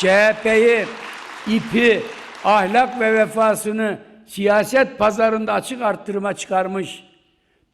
CHP'yi, ipi, ahlak ve vefasını siyaset pazarında açık arttırıma çıkarmış,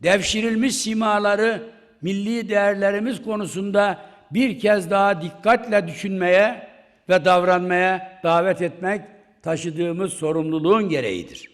devşirilmiş simaları milli değerlerimiz konusunda bir kez daha dikkatle düşünmeye ve davranmaya davet etmek taşıdığımız sorumluluğun gereğidir.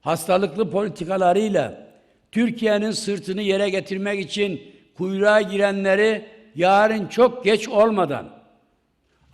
Hastalıklı politikalarıyla Türkiye'nin sırtını yere getirmek için kuyruğa girenleri yarın çok geç olmadan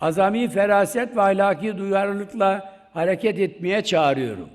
azami feraset ve ahlaki duyarlılıkla hareket etmeye çağırıyorum.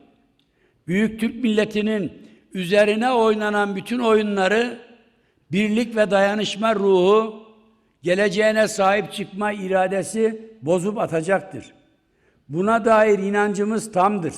Büyük Türk milletinin üzerine oynanan bütün oyunları birlik ve dayanışma ruhu, geleceğine sahip çıkma iradesi bozup atacaktır. Buna dair inancımız tamdır.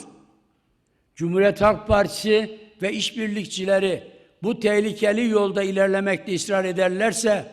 Cumhuriyet Halk Partisi ve işbirlikçileri bu tehlikeli yolda ilerlemekte ısrar ederlerse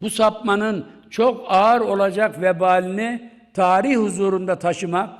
bu sapmanın çok ağır olacak vebalini tarih huzurunda taşımak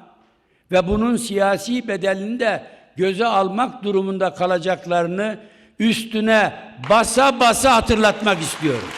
ve bunun siyasi bedelini de göze almak durumunda kalacaklarını üstüne basa basa hatırlatmak istiyorum.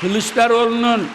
Kılıçdaroğlu'nun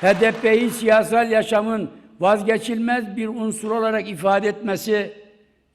HDP'yi siyasal yaşamın vazgeçilmez bir unsur olarak ifade etmesi,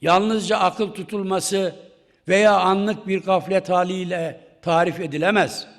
yalnızca akıl tutulması veya anlık bir gaflet haliyle tarif edilemez.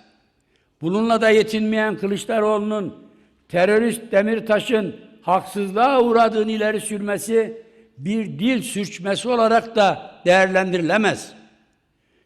Bununla da yetinmeyen Kılıçdaroğlu'nun terörist Demirtaş'ın haksızlığa uğradığını ileri sürmesi bir dil sürçmesi olarak da değerlendirilemez.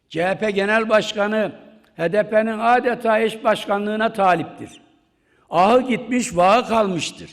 CHP Genel Başkanı HDP'nin adeta eş başkanlığına taliptir. Ahı gitmiş, vağı kalmıştır.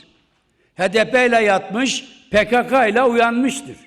HDP ile yatmış, PKK ile uyanmıştır.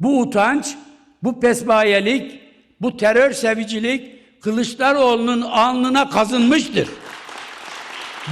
Bu utanç, bu pesbayelik, bu terör sevicilik Kılıçdaroğlu'nun alnına kazınmıştır.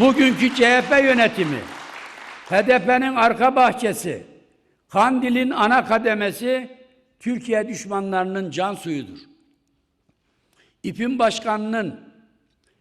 Bugünkü CHP yönetimi, HDP'nin arka bahçesi, Kandil'in ana kademesi Türkiye düşmanlarının can suyudur. İP'in başkanının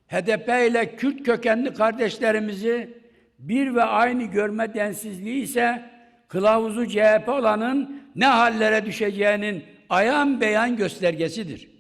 HDP ile Kürt kökenli kardeşlerimizi bir ve aynı görme densizliği ise kılavuzu CHP olanın ne hallere düşeceğinin ayan beyan göstergesidir.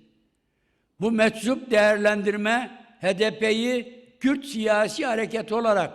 Bu meczup değerlendirme HDP'yi Kürt siyasi hareket olarak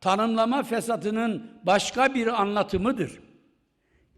tanımlama fesatının başka bir anlatımıdır.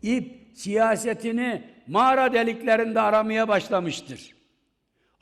İP siyasetini mağara deliklerinde aramaya başlamıştır.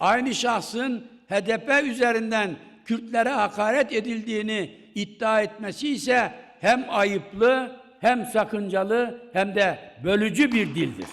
Aynı şahsın HDP üzerinden Kürtlere hakaret edildiğini iddia etmesi ise hem ayıplı hem sakıncalı hem de bölücü bir dildir.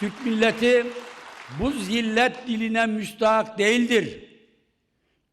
Türk milleti bu zillet diline müstahak değildir.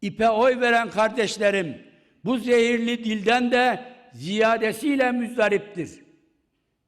İpe oy veren kardeşlerim bu zehirli dilden de ziyadesiyle müzdariptir.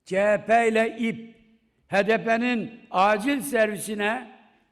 CHP ile İP, HDP'nin acil servisine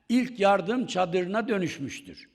ilk yardım çadırına dönüşmüştür.